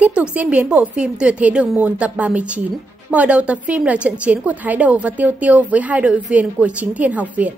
Tiếp tục diễn biến bộ phim Tuyệt thế đường môn tập 39. Mở đầu tập phim là trận chiến của Thái Đầu và Tiêu Tiêu với hai đội viên của chính thiên học viện.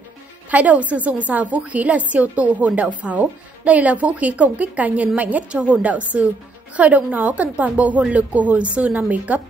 Thái Đầu sử dụng ra vũ khí là siêu tụ hồn đạo pháo. Đây là vũ khí công kích cá nhân mạnh nhất cho hồn đạo sư. Khởi động nó cần toàn bộ hồn lực của hồn sư 50 cấp.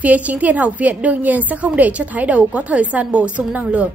Phía chính thiên học viện đương nhiên sẽ không để cho Thái Đầu có thời gian bổ sung năng lượng.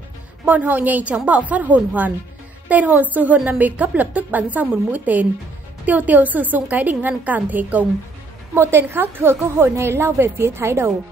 Bọn họ nhanh chóng bạo phát hồn hoàn. Tên hồn sư hơn 50 cấp lập tức bắn ra một mũi tên. Tiêu Tiêu sử dụng cái đỉnh ngăn cản thế công. Một tên khác thừa cơ hội này lao về phía Thái Đầu.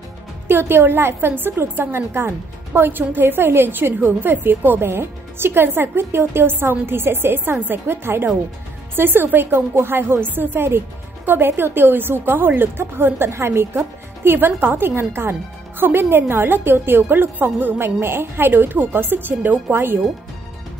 Tiêu Tiêu lại phân sức lực ra ngăn cản, bọn chúng thấy vậy liền chuyển hướng về phía cô bé. Chỉ cần giải quyết Tiêu Tiêu xong thì sẽ dễ dàng giải quyết Thái Đầu. Dưới sự vây công của hai hồn sư phe địch, cô bé Tiêu Tiêu dù có hồn lực thấp hơn tận 20 cấp thì vẫn có thể ngăn cản. Không biết nên nói là Tiêu Tiêu có lực phòng ngự mạnh mẽ hay đối thủ có sức chiến đấu quá yếu.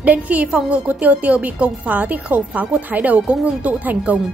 Đến khi phòng ngự của Tiêu Tiêu bị công phá thì khẩu pháo của Thái Đầu cũng ngưng tụ thành công.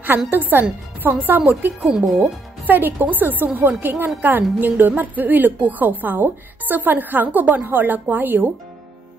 Hắn tức giận, phóng ra một kích khủng bố. Phe địch cũng sử dụng hồn kỹ ngăn cản nhưng đối mặt với uy lực của khẩu pháo, sự phản kháng của bọn họ là quá yếu.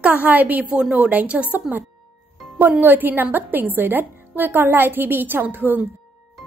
Cả hai bị vụ nổ đánh cho sấp mặt. Một người thì nằm bất tỉnh dưới đất, người còn lại thì bị trọng thương.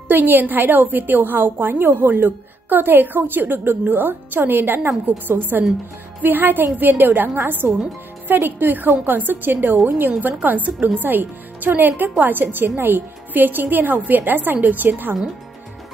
Tuy nhiên thái đầu vì tiêu hào quá nhiều hồn lực, cơ thể không chịu được được nữa cho nên đã nằm gục xuống sân. Vì hai thành viên đều đã ngã xuống, phe địch tuy không còn sức chiến đấu nhưng vẫn còn sức đứng dậy, cho nên kết quả trận chiến này, phía chính thiên học viện đã giành được chiến thắng.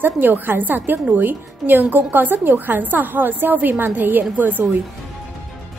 Rất nhiều khán giả tiếc nuối, nhưng cũng có rất nhiều khán giả hò reo vì màn thể hiện vừa rồi.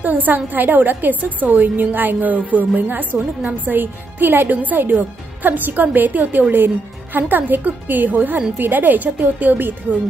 Tưởng rằng thái đầu đã kiệt sức rồi nhưng ai ngờ vừa mới ngã xuống được 5 giây thì lại đứng dậy được, thậm chí con bé tiêu tiêu lên. Hắn cảm thấy cực kỳ hối hận vì đã để cho tiêu tiêu bị thương.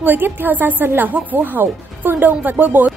Người tiếp theo ra sân là Hoắc Vũ Hậu, Phương Đông và Bôi Bối.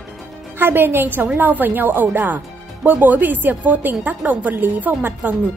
Hai bên nhanh chóng lao vào nhau ẩu đả. Bối Bối bị Diệp vô tình tác động vật lý vào mặt và ngực.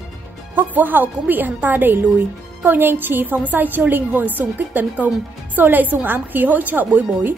Hoắc Vũ Hậu cũng bị hắn ta đẩy lùi. Cậu nhanh trí phóng ra chiêu linh hồn xung kích tấn công, rồi lại dùng ám khí hỗ trợ Bối Bối.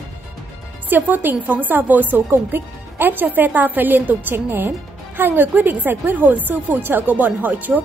Diệp vô tình phóng ra vô số công kích, ép cho phe ta phải liên tục tránh né. Hai người quyết định giải quyết hồn sư phù trợ của bọn họ trước.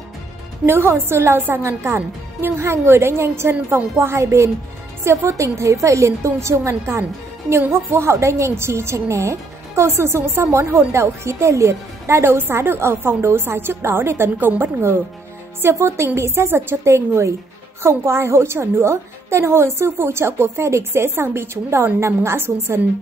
Nữ hồn sư lao ra ngăn cản, nhưng hai người đã nhanh chân vòng qua hai bên, Diệp vô tình thấy vậy liền tung chiêu ngăn cản, nhưng Hoắc Vũ Hậu đã nhanh trí tránh né. Cậu sử dụng ra món hồn đạo khí tê liệt đã đấu giá được ở phòng đấu giá trước đó để tấn công bất ngờ. Diệp vô tình bị xét giật cho tê người. Không có ai hỗ trợ nữa, tên hồn sư phụ trợ của phe địch dễ dàng bị trúng đòn nằm ngã xuống sân.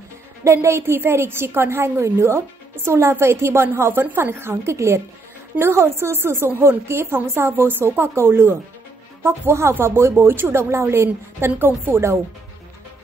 Đến đây thì phe địch chỉ còn hai người nữa. Dù là vậy thì bọn họ vẫn phản kháng kịch liệt. Nữ hồn sư sử dụng hồn kỹ phóng ra vô số quả cầu lửa. Hoắc Vũ Hào và bối bối chủ động lao lên, tấn công phủ đầu.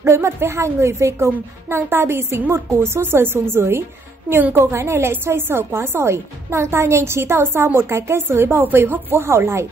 Đối mặt với hai người vây công, nàng ta bị dính một cú sút rơi xuống dưới. Nhưng cô gái này lại xoay sở quá giỏi, nàng ta nhanh trí tạo ra một cái kết giới bao vây Hoắc Vũ Hào lại.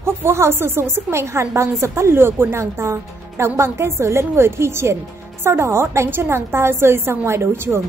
Hoắc Vũ Hào sử dụng sức mạnh hàn băng dập tắt lửa của nàng ta, đóng bằng kết giới lẫn người thi triển, sau đó đánh cho nàng ta rơi ra ngoài đấu trường.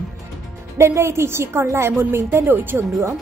Đến đây thì chỉ còn lại một mình tên đội trưởng nữa.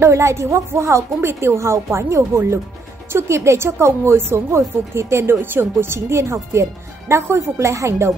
Đổi lại thì Hoắc Vũ Hào cũng bị tiêu hào quá nhiều hồn lực, chưa kịp để cho cậu ngồi xuống hồi phục thì tên đội trưởng của chính thiên học viện đã khôi phục lại hành động.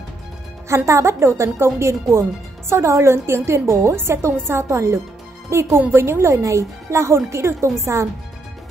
Hắn ta bắt đầu tấn công điên cuồng, sau đó lớn tiếng tuyên bố sẽ tung ra toàn lực. Đi cùng với những lời này là hồn kỹ được tung ra.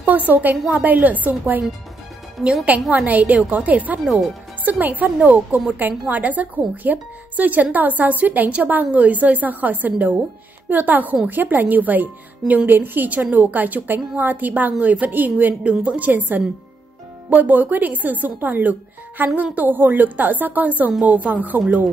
Vô số cánh hoa bay lượn xung quanh. Những cánh hoa này đều có thể phát nổ. Sức mạnh phát nổ của một cánh hoa đã rất khủng khiếp, dư chấn tạo ra suýt đánh cho ba người rơi ra khỏi sân đấu. Miêu tả khủng khiếp là như vậy, nhưng đến khi cho nổ cả chục cánh hoa thì ba người vẫn y nguyên đứng vững trên sân. Bồi bối quyết định sử dụng toàn lực, hắn ngưng tụ hồn lực tạo ra con rồng màu vàng khổng lồ.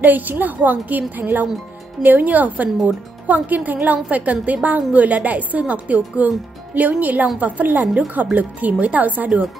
Đây chính là Hoàng Kim Thánh Long. Nếu như ở phần 1, Hoàng Kim Thánh Long phải cần tới ba người là Đại sư Ngọc Tiểu Cương, Liễu Nhị Long và Phân Làn Đức hợp lực thì mới tạo ra được.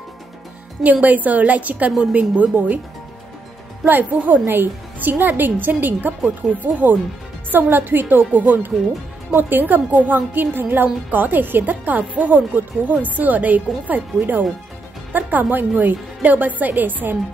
Nhưng bây giờ lại chỉ cần một mình bối bối. Loại vũ hồn này chính là đỉnh trên đỉnh cấp của thú vũ hồn, Sông là thủy tổ của hồn thú, một tiếng gầm của Hoàng Kim Thánh Long có thể khiến tất cả vũ hồn của thú hồn xưa ở đây cũng phải cúi đầu. Tất cả mọi người đều bật dậy để xem.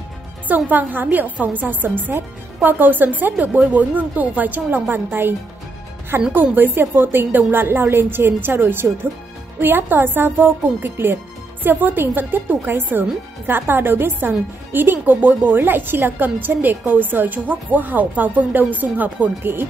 Rồng vàng há miệng phóng ra sấm sét, quả cầu sấm sét được bối bối ngưng tụ vào trong lòng bàn tay. Hắn cùng với Diệp Vô Tình đồng loạt lao lên trên trao đổi chiêu thức, uy áp tỏa ra vô cùng kịch liệt. Diệp Vô Tình vẫn tiếp tục cái sớm, gã ta đâu biết rằng ý định của bối bối lại chỉ là cầm chân để cầu rời cho Hoắc Vũ Hậu vào Vương Đông dung hợp hồn kỹ.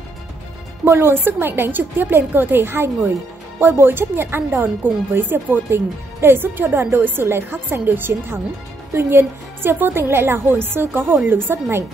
Một luồng sức mạnh đánh trực tiếp lên cơ thể hai người. Bồi bối chấp nhận ăn đòn cùng với Diệp Vô Tình để giúp cho đoàn đội sử lại khắc giành được chiến thắng. Tuy nhiên, Diệp Vô Tình lại là hồn sư có hồn lực rất mạnh.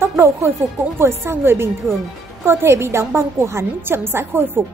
Tốc độ khôi phục cũng vượt xa người bình thường, cơ thể bị đóng băng của hắn chậm rãi khôi phục.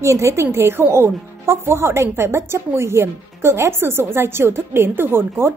Nhìn thấy tình thế không ổn, Hoắc Vũ Hạo đành phải bất chấp nguy hiểm, cưỡng ép sử dụng ra chiêu thức đến từ hồn cốt.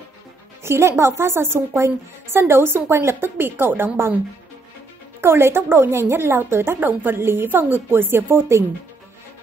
Khí lạnh bạo phát ra xung quanh, sân đấu xung quanh lập tức bị cậu đóng băng. Cậu lấy tốc độ nhanh nhất lao tới tác động vật lý vào ngực của Diệp vô tình.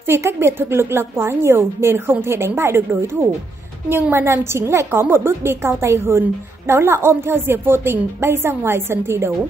Vì cách biệt thực lực là quá nhiều nên không thể đánh bại được đối thủ. Nhưng mà nam chính lại có một bước đi cao tay hơn, đó là ôm theo Diệp vô tình bay ra ngoài sân thi đấu.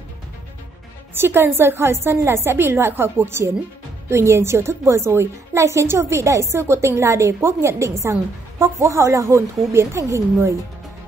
Chỉ cần rời khỏi sân là sẽ bị loại khỏi cuộc chiến. Tuy nhiên chiêu thức vừa rồi lại khiến cho vị đại sư của tình là đế quốc nhận định rằng Hoắc Vũ hậu là hồn thú biến thành hình người.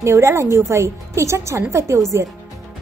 Nếu đã là như vậy thì chắc chắn phải tiêu diệt.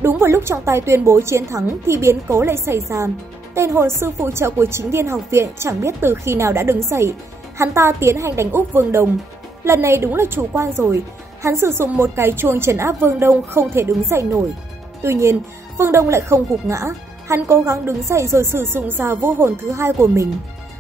Đúng vào lúc trọng tài tuyên bố chiến thắng thì biến cố lại xảy ra. Tên hồn sư phụ trợ của chính viên học viện chẳng biết từ khi nào đã đứng dậy. Hắn ta tiến hành đánh úp Vương Đồng. Lần này đúng là chủ quan rồi. Hắn sử dụng một cái chuông trấn áp Vương Đông không thể đứng dậy nổi. Tuy nhiên, Vương Đông lại không gục ngã. Hắn cố gắng đứng dậy rồi sử dụng ra vô hồn thứ hai của mình.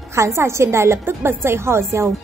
Khán giả trên đài lập tức bật dậy hò reo.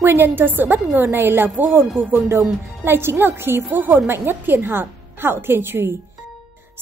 Nguyên nhân cho sự bất ngờ này là vũ hồn của Vương Đồng lại chính là khí vũ hồn mạnh nhất thiên hạ, Hạo Thiên Trùy.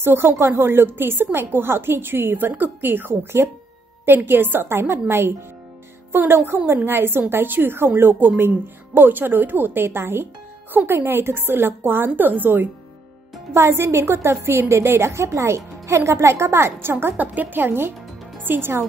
Dù không còn hồn lực thì sức mạnh của họ Thiên Trùy vẫn cực kỳ khủng khiếp. Tên kia sợ tái mặt mày. Vương đông không ngần ngại dùng cái chùy khổng lồ của mình bổ cho đối thủ tê tái. Khung cảnh này thực sự là quá ấn tượng rồi. Và diễn biến của tập phim đến đây đã khép lại. Hẹn gặp lại các bạn trong các tập tiếp theo nhé. Xin chào!